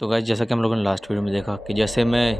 तो गाइस जैसा कि हम लोगों ने लास्ट वीडियो में देखा कि जैसे मैं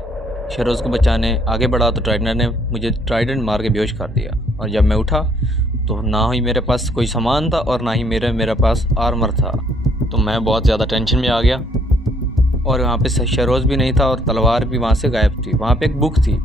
शरोज़ को बचाने आगे बढ़ा तो ट्राइडर ने मुझे ट्राइडेंट मार के बेहोश कर दिया। और जब मैं उठा तो ना ही मेरे पास कोई सामान था और ना ही मेरे मेरे पास आर्मर था। तो मैं बहुत ज़्यादा टेंशन में आ गया। और वहाँ पे शरोज़ भी नहीं था और तलवार भी वहाँ से गायब थी। वहाँ पे एक बुक थी।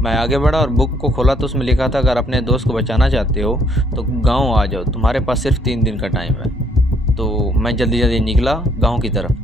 मैं आगे बढ़ा और बुक को खोला तो उसमें लिखा था, अगर अपने दोस्त को बचाना चाहते हो तो गाँव आ जाओ। तुम्हारे पास सिर्फ़ तीन दिन का टाइम है। तो मैं जल्दी जल्दी निकला गाँव की तरफ़।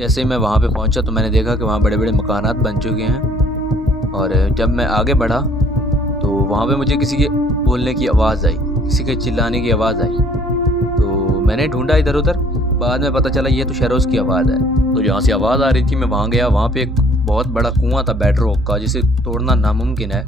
जैसे ही मैं वहाँ पे पहुँचा तो मैंने देखा कि वहाँ बड़े बड़े मकानात बन चुके हैं। और जब मैं आगे बढ़ा तो वहाँ पे मुझे किसी के बोलने की आवाज़ आई, किसी के चिल्लाने की आवाज़ आई। तो मैंने ढूंढा इधर उधर, बाद में पता चला ये तो शहरोज़ की आवाज़ है। तो जहाँ से आवाज़ आ रही थी मैं वहाँ गया, वहाँ पे एक बहुत बड़ा कुआँ था बेड रॉक का, जिसे तोड़ना नामुमकिन है।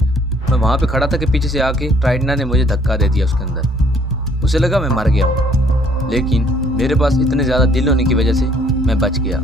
मैं वहाँ पे खड़ा था कि पीछे से आके ट्राइडना ने मुझे धक्का दे दिया उसके अंदर। उसे लगा मैं मर गया हूँ। लेकिन मेरे पास इतने ज़्यादा दिल होने की वजह से मैं बच गया।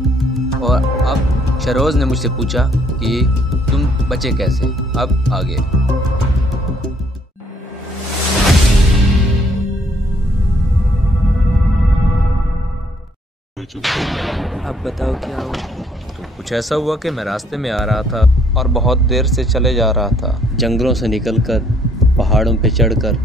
और अब शरोज़ ने मुझसे पूछा कि तुम बचे कैसे? अब आगे। अब बताओ क्या हुआ? तो कुछ ऐसा हुआ कि मैं रास्ते में आ रहा था और बहुत देर से चले जा रहा था। जंगलों से निकलकर पहाड़ों पे चढ़कर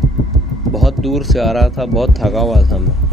बहुत दूर से आ रहा था बहुत थका हुआ था मैं।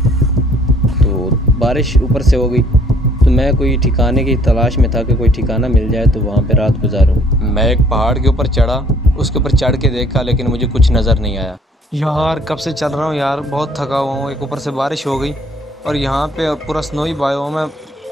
तो बारिश ऊपर से हो गई। तो मैं कोई ठिकाने की तलाश में था कि कोई ठिकाना मिल जाए तो वहाँ पे रात गुजारूँ। मैं एक पहाड़ के ऊपर चढ़ा उसके ऊपर चढ़ के देखा लेकिन मुझे कुछ नज़र नहीं आया। यार कब से चल रहा हूँ यार? बहुत थका हुआ हूँ। एक ऊपर से बारिश हो गई और यहाँ पे पूरा स्नोई बायोम है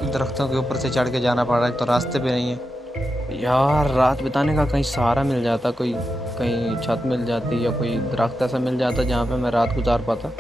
दरख्तों के ऊपर से चढ़ के जाना पड़ रहा है। तो रास्ते पे नहीं है। यार रात बिताने का कहीं सहारा मिल जाता कोई कहीं छत मिल जाती या कोई दरख्त ऐसा मिल जाता जहाँ पे मैं रात गुजार पाता।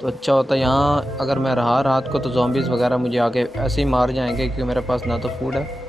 तो अच्छा होता यहाँ अगर मैं रहा रात को तो जॉम्बीज़ वगैरह मुझे आके ऐसे ही मार जाएँगे क्योंकि मेरे पास ना तो फ़ूड है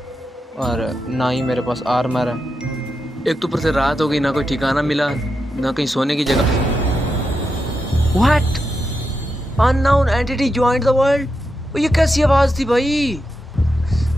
और ना ही मेरे पास आर्मर है। एक तो ऊपर से रात हो गई, ना कोई ठिकाना मिला, ना कहीं सोने की जगह। World? ये कैसी आवाज़ थी भाई?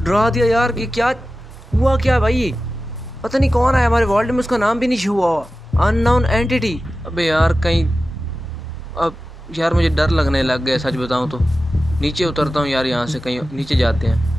डरा दिया यार, ये क्या हुआ क्या भाई? पता नहीं कौन आया हमारे वर्ल्ड में, उसका नाम भी नहीं हुआ। अननोन एंटिटी अबे यार, कहीं अब यार मुझे डर लगने लग गया, सच बताऊँ तो। नीचे उतरता हूँ यार यहाँ से, कहीं नीचे जाते हैं।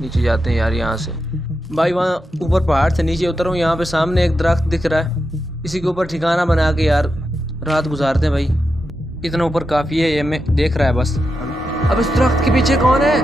नीचे जाते हैं यार यहाँ से। भाई वहाँ ऊपर पहाड़ से नीचे उतर हूँ, यहाँ पे सामने एक दरख्त दिख रहा है। इसी के ऊपर ठिकाना बना के यार रात गुजारते हैं भाई। इतना ऊपर काफ़ी है, ये मैं देख रहा है बस। अब इस दरख्त के पीछे कौन है?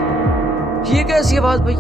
ये कैसी आवाज़ भाई?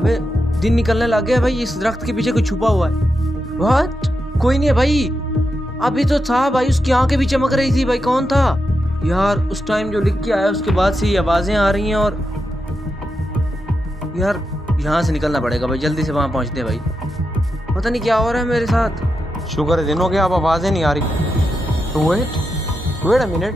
अबे, दिन निकलने लग गया भाई, इस दरख्त के पीछे कोई छुपा हुआ है। व्हाट कोई नहीं है भाई। अभी तो था भाई, उसकी आँखें भी चमक रही थी भाई, कौन था? यार, उस टाइम जो लिख के आया, उसके बाद से ये आवाज़ें आ रही हैं और यार, यहाँ से निकलना पड़ेगा भाई, जल्दी से वहाँ पहुँचते भाई। पता नहीं क्या हो रहा है मेरे साथ। शुक्र है दिनों के आप आवाज़ें नहीं आ रही। तो वेट वेट अ मिनट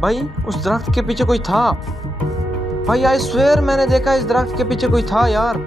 भाई, उस दरख्त के पीछे कोई था? भाई आई स्वेयर मैंने देखा, इस दरख्त के पीछे कोई था यार।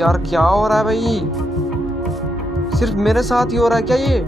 यार, क्या हो रहा है भाई? सिर्फ़ मेरे साथ ही हो रहा है क्या ये?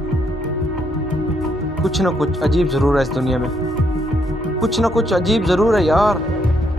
कुछ ना कुछ अजीब ज़रूर है इस दुनिया में। कुछ ना कुछ अजीब ज़रूर है यार।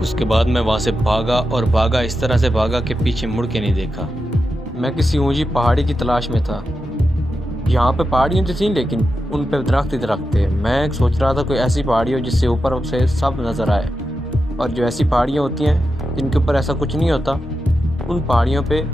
उसके बाद मैं वहाँ से भागा और भागा, इस तरह से भागा कि पीछे मुड़ के नहीं देखा। मैं किसी ऊँची पहाड़ी की तलाश में था। यहाँ पे पहाड़ियाँ तो थी लेकिन उन पे दरख्त ही दरख्त थे। मैं सोच रहा था कोई ऐसी पहाड़ी हो जिससे ऊपर से सब नज़र आए। और जो ऐसी पहाड़ियाँ होती हैं, जिनके ऊपर ऐसा कुछ नहीं होता, उन पहाड़ियों पे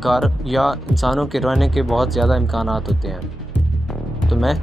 घर या इंसानों के रहने के बहुत ज़्यादा इम्कान होते हैं। तो मैं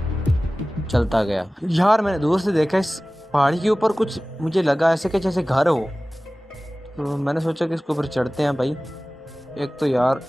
चलता गया। यार, मैंने दूर से देखा इस पहाड़ी के ऊपर कुछ मुझे लगा ऐसे कि जैसे घर हो। तो मैंने सोचा कि इसके ऊपर चढ़ते हैं भाई। एक तो यार,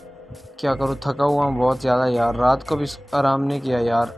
क्या करूँ, थका हुआ हूँ बहुत ज़्यादा यार। रात को भी आराम नहीं किया यार।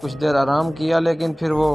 कुछ देर आराम किया, लेकिन फिर वो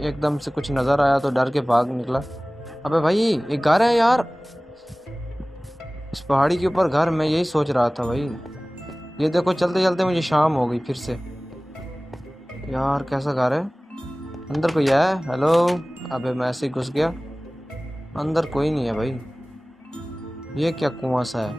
एकदम से कुछ नज़र आया तो डर के भाग निकला। अबे भाई एक घर है यार। इस पहाड़ी के ऊपर घर मैं यही सोच रहा था भाई। ये देखो चलते चलते मुझे शाम हो गई फिर से। यार, कैसा घर है? अंदर कोई है? हेलो अबे, मैं ऐसे ही घुस गया। अंदर कोई नहीं है भाई। ये क्या कुआँ सा है?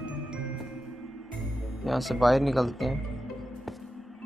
यहाँ से बाहर निकलते हैं।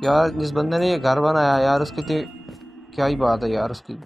यार, जिस बंदे ने ये घर बनाया, यार, उसकी तो क्या ही बात है यार उसकी।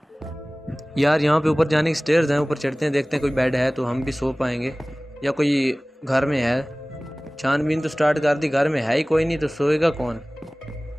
यार, यहाँ पे ऊपर जाने की स्टेयर्स हैं, ऊपर चढ़ते हैं, देखते हैं कोई बेड है तो हम भी सो पाएँगे। या कोई घर में है। छानबीन तो स्टार्ट कर दी, घर में है ही कोई नहीं तो सोएगा कौन?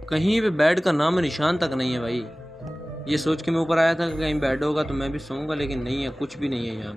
कहीं पे बेड का नाम निशान तक नहीं है भाई। ये सोच के मैं ऊपर आया था कि कहीं बेड होगा तो मैं भी सोऊँगा, लेकिन नहीं है, कुछ भी नहीं है यहाँ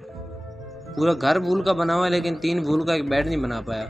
पूरा घर भूल का बना हुआ है, लेकिन तीन भूल का एक बेड नहीं बना पाया।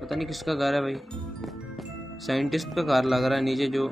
पता नहीं किसका घर है भाई। साइंटिस्ट का घर लग रहा है नीचे, जो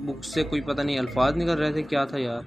बुक से कोई पता नहीं अल्फाज निकल रहे थे, क्या था यार।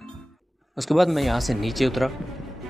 उसके बाद मैं यहाँ से नीचे उतरा,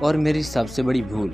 और मेरी सबसे बड़ी भूल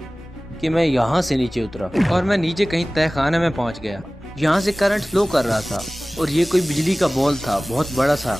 कि मैं यहाँ से नीचे उतरा और मैं नीचे कहीं तय खाना में पहुँच गया। यहाँ से करंट फ्लो कर रहा था और ये कोई बिजली का बॉल था, बहुत बड़ा सा।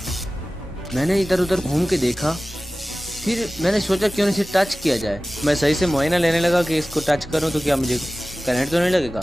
मैंने इधर उधर घूम के देखा। फिर मैंने सोचा क्यों इसे टच किया जाए? मैं सही से मुआयना लेने लगा कि इसको टच करूँ तो क्या मुझे करंट तो नहीं लगेगा।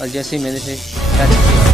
और जैसे ही मैंने इसे टच किया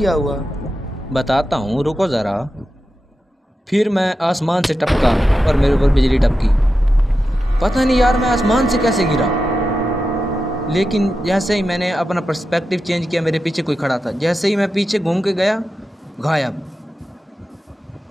क्या हुआ? बताता हूँ, रुको ज़रा। फिर मैं आसमान से टपका और मेरे ऊपर बिजली टपकी। पता नहीं यार, मैं आसमान से कैसे गिरा? लेकिन जैसे ही मैंने अपना पर्सपेक्टिव चेंज किया, मेरे पीछे कोई खड़ा था। जैसे ही मैं पीछे घूम के गया, गायब।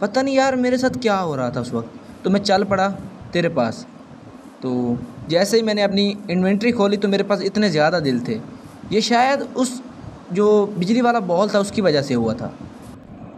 पता नहीं यार, मेरे साथ क्या हो रहा था उस वक्त? तो मैं चल पड़ा तेरे पास। तो जैसे ही मैंने अपनी इन्वेंट्री खोली तो मेरे पास इतने ज़्यादा दिल थे। ये शायद उस जो बिजली वाला बॉल था उसकी वजह से हुआ था।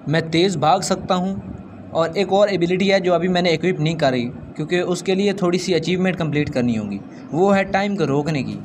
मैं तेज़ भाग सकता हूँ और एक और एबिलिटी है जो अभी मैंने इक्विप नहीं करी क्योंकि उसके लिए थोड़ी सी अचीवमेंट कंप्लीट करनी होगी। वो है टाइम को रोकने की।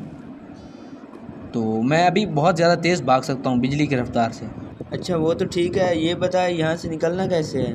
तो मैं अभी बहुत ज़्यादा तेज़ भाग सकता हूँ बिजली की रफ्तार से। अच्छा वो तो ठीक है। ये बता यहाँ से निकलना कैसे है?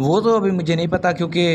वो तो अभी मुझे नहीं पता क्योंकि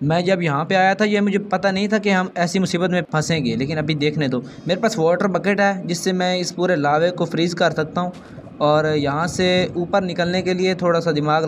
मैं जब यहाँ पे आया था, ये मुझे पता नहीं था कि हम ऐसी मुसीबत में फंसेंगे, लेकिन अभी देखने दो। मेरे पास वाटर बकेट है, जिससे मैं इस पूरे लावे को फ्रीज़ कर सकता हूँ, और यहाँ से ऊपर निकलने के लिए थोड़ा सा दिमाग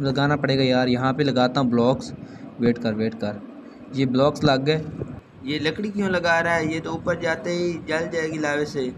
लगाना पड़ेगा यार। यहाँ पे लगाता हूँ ब्लॉक्स वेट कर वेट कर। ये ब्लॉक्स लग गए। ये लकड़ी क्यों लगा रहा है? ये तो ऊपर जाते ही जल जाएगी लावे से।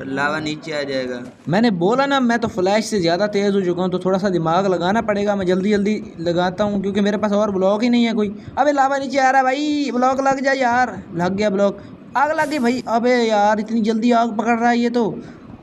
लावा नीचे आ जाएगा। मैंने बोला ना, मैं तो फ्लैश से ज़्यादा तेज़ हो चुका हूँ तो थोड़ा सा दिमाग लगाना पड़ेगा। मैं जल्दी जल्दी लगाता हूँ, क्योंकि मेरे पास और ब्लॉक ही नहीं है कोई। अबे लावा नीचे आ रहा है भाई ब्लॉक लग जा यार। लग गया ब्लॉक आग लग गई भाई। अबे यार, इतनी जल्दी आग पकड़ रहा है ये तो।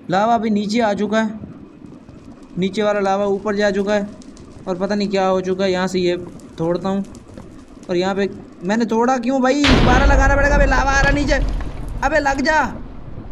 लावा अभी नीचे आ चुका है। नीचे वाला लावा ऊपर जा चुका है। और पता नहीं क्या हो चुका है। यहाँ से ये तोड़ता हूँ। और यहाँ पे मैंने तोड़ा क्यों भाई? दोबारा लगाना पड़ेगा। अबे लावा आ रहा नीचे। अबे लग जा।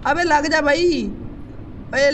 अबे लग जा भाई। अरे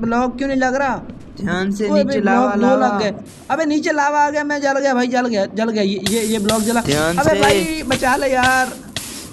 ब्लॉक क्यों नहीं लग रहा? ध्यान से नीचे लावा लावा। लग गए। अबे नीचे लावा आ गया मैं जल गया भाई जल गया जल गया। ये ये, ये ब्लॉक जला। ध्यान अबे भाई बचा ले यार।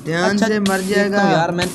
ध्यान अच्छा, से मर जाएगा। यार मैं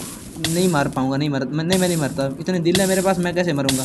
नहीं मार पाऊँगा नहीं मर मैं नहीं मैं नहीं मरता। इतने दिल है मेरे पास मैं कैसे मरूँगा?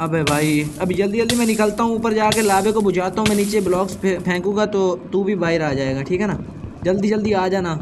अबे भाई अभी जल्दी जल्दी मैं निकलता हूँ ऊपर जाके लावे को बुझाता हूँ मैं नीचे ब्लॉक्स फेंकूँगा तो तू भी बाहर आ जाएगा ठीक है ना? जल्दी जल्दी आ जाना।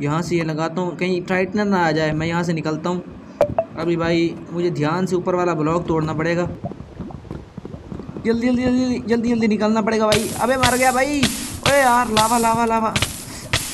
यहाँ से ये लगाता हूँ कहीं टाइटनर ना आ जाए मैं यहाँ से निकलता हूँ। अभी भाई मुझे ध्यान से ऊपर वाला ब्लॉक तोड़ना पड़ेगा। जल्दी जल्दी जल्दी जल्दी जल्दी निकलना पड़ेगा भाई। अबे मर गया भाई। अरे यार लावा लावा लावा।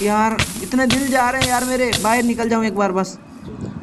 यार इतने दिल जा रहे हैं यार मेरे। बाहर निकल जाऊँ एक बार बस।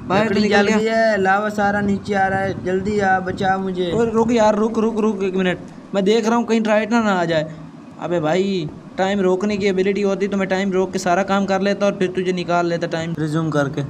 बाहर तो निकल गया। है लावा सारा नीचे आ रहा है। जल्दी आ बचा मुझे। रुक यार रुक रुक रुक एक मिनट। मैं देख रहा हूँ कहीं टाइटनर ना आ जाए। अबे भाई टाइम रोकने की एबिलिटी होती तो मैं टाइम रोक के सारा काम कर लेता और फिर तुझे निकाल लेता टाइम रिज्यूम करके।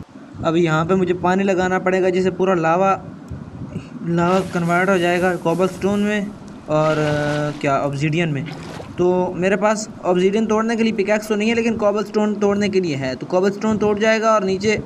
अभी यहाँ पे मुझे पानी लगाना पड़ेगा जिससे पूरा लावा लावा कन्वर्ट हो जाएगा कॉबल स्टोन में और क्या ऑब्जीडियन में। तो मेरे पास ऑब्जीडियन तोड़ने के लिए पिकैक्स तो नहीं है लेकिन कॉबल स्टोन तोड़ने के लिए है। तो कॉबल स्टोन तोड़ जाएगा और नीचे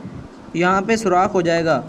यहाँ पे सुराख हो जाएगा।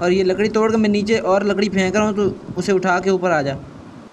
और ये लकड़ी तोड़ के मैं नीचे और लकड़ी फेंक रहा हूँ तो उसे उठा के ऊपर आ जा।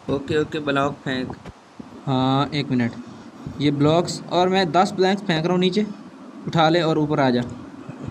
ओके ओके ब्लॉक फेंक। हाँ एक मिनट। ये ब्लॉक्स और मैं दस ब्लैंक्स फेंक रहा हूँ नीचे। उठा ले और ऊपर आ जा।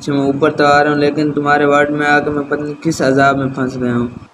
अच्छा मैं ऊपर तो आ रहा हूँ लेकिन तुम्हारे वार्ड में आकर मैं पता नहीं किस अजाब में फंस गया हूँ।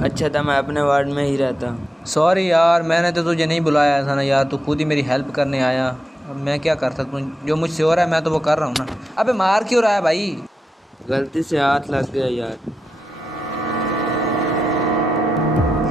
अच्छा था मैं अपने वार्ड में ही रहता। सॉरी यार मैंने तो तुझे नहीं बुलाया था ना यार तू खुद ही मेरी हेल्प करने आया। अब मैं क्या कर सकता हूँ? जो मुझसे हो रहा है मैं तो वो कर रहा हूँ ना। अबे मार क्यों रहा है भाई? गलती से हाथ लग गया यार।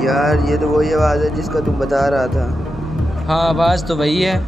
यार ये तो वही आवाज़ है जिसका तुम बता रहा था। हाँ आवाज़ तो वही है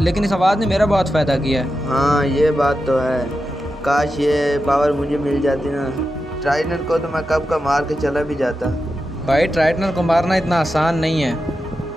लेकिन इस आवाज़ ने मेरा बहुत फ़ायदा किया है। हाँ ये बात तो है। काश ये पावर मुझे मिल जाती ना। ट्राइटनर को तो मैं कब का मार के चला भी जाता। भाई ट्राइटनर को मारना इतना आसान नहीं है।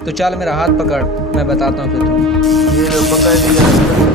तो चल मेरा हाथ पकड़ मैं बताता हूँ फिर तुम ये पकड़ लिया।